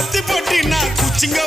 பத்தி போட்டினா குச்சிங்க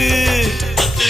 ஒத்து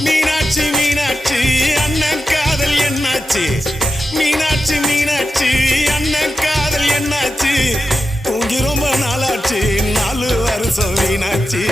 மீனாட்சி மீனாட்சி அண்ணன் காதல் என்னாச்சு? மீனாட்சி மீனாட்சி அண்ணன் காதல் என்னாச்சு? தூங்கி ரொம்ப நாளாச்சு. நாலு வருஷம் மீனாட்சி